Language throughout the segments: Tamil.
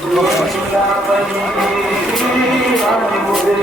Thank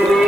you.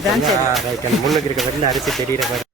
முன்னுக்கு இருக்க வெளில அரிசி தெரியிற மாதிரி.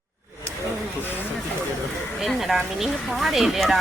என்னடா நீங்க பாரு இல்லையடா.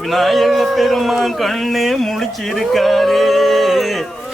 விநாயக பெருமான் கண்ணே முழிச்சிருக்காரு.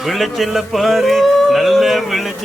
விளைச்சல பாரு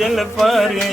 நல்ல விளைச்சல பாரு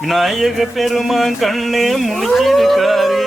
விநாயக பெருமான் கண்ணே முழிச்சிருக்காரு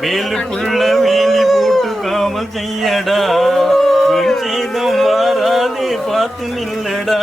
வேலுக்குள்ள வேலி போட்டு காவல் செய்யடா வீண் செய்தம் வாராதே பார்த்து நில்லடா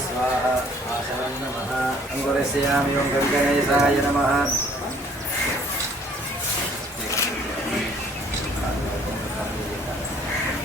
स्वाहा आसनं नमः अङ्कुरस्यामि ओं गङ्गणेशाय नमः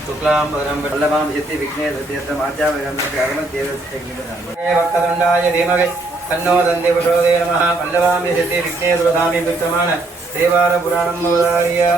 शुक्लां वरं वल्लभां यति विघ्ने भक्तदण्डाय धीमहि तन्नो दन्ति प्रचोदये नमः वल्लभां यति विघ्ने सुधामि विद्यमान देवारपुराणम् अवधार्य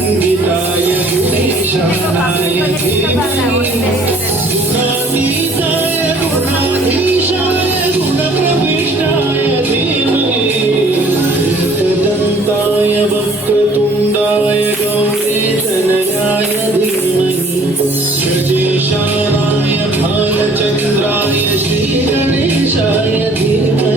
विदाय गुणेशाय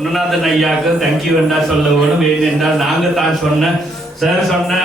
குணநாதன் ஐயாவுக்கு தேங்க்யூ என்றால் சொல்ல வேணும். ஏனென்றால் நாங்கள் தான் சொன்ன சார் சொன்ன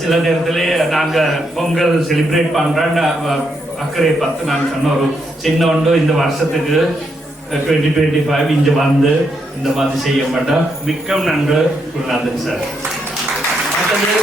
சில நேரத்திலே நாங்கள் பொங்கல் செலிப்ரேட் பண்றோம். அக்கறை பத்து நாங்கள் சொன்ன ஒரு சின்ன ஒன்று இந்த வருஷத்துக்கு டுவெண்ட்டி டுவெண்ட்டி ஃபைவ் இங்கே வந்து இந்த மாதிரி செய்ய மாட்டோம். மிக்கம் நன்று குருநாதன் சார் அடுத்தது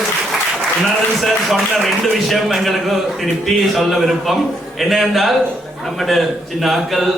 குருநாதன் சார் சொன்ன ரெண்டு விஷயம் எங்களுக்கு திருப்பி சொல்ல விருப்பம். என்ன என்றால் நம்மட சின்ன ஆக்கள்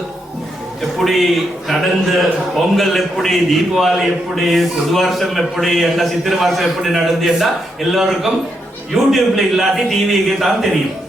எப்படி நடந்து பொங்கல் எப்படி தீபாவளி எப்படி புது வருஷம் எப்படி என்ன சித்திரை வருஷம் எப்படி நடந்து என்றால் எல்லோருக்கும் யூடியூப்ல இல்லாட்டி டிவிக்கு தான் தெரியும்.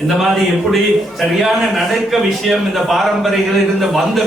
இந்த மாதிரி எப்படி சரியான நடக்க விஷயம் இந்த பாரம்பரியங்கள் இருந்து வந்த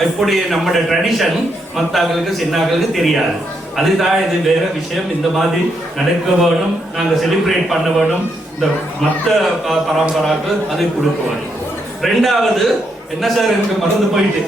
எப்படி நம்முடைய ட்ரெடிஷன் மத்தாக்களுக்கு சின்னாக்களுக்கு தெரியாது. அதுதான் இது வேற விஷயம். இந்த மாதிரி நடக்க வேணும் நாங்க செலிப்ரேட் பண்ண வேணும். இந்த மத்த ப- பரம்பராக்கு அதை கொடுக்க வேணும். ரெண்டாவது என்ன சார் எனக்கு மறந்து போயிட்டு?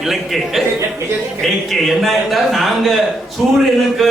இலக்கே. என்ன என்றால் நாங்க சூரியனுக்கு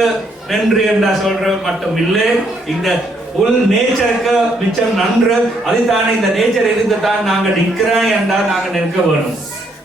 நன்றி என்றா சொல்ற மட்டும் இல்லை இந்த உள் நேச்சருக்கு மிச்சம் நன்று அதுதானே இந்த நேச்சர் இருந்து தான் நாங்க நிக்கிறோம் என்றால் நாங்க நிற்க வேணும்.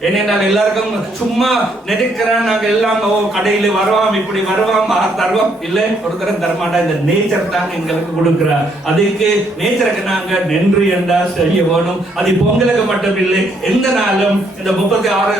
ஏனென்றால் எல்லாருக்கும் சும்மா நினைக்கிறேன் நாங்க எல்லாம் ஓ கடையில வருவோம் இப்படி வருவோம் தருவோம். இல்லை ஒருத்தரும் தரமாட்டா இந்த நேச்சர் தான் எங்களுக்கு கொடுக்கிறார். அதுக்கு நேச்சருக்கு நாங்க நன்றி என்றா செய்ய வேணும். அது பொங்கலுக்கு மட்டும் இல்லை. எந்த நாளும் இந்த முப்பத்தி ஆறு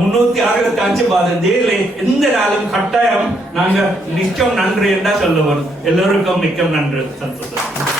முன்னூத்தி அறுபத்தி அஞ்சு பதினேழு எந்த நாளும் கட்டாயம் நாங்க நிச்சயம் நன்றி என்றா சொல்ல வேணும். எல்லோருக்கும் மிக்க நன்றி. சந்தோஷம்.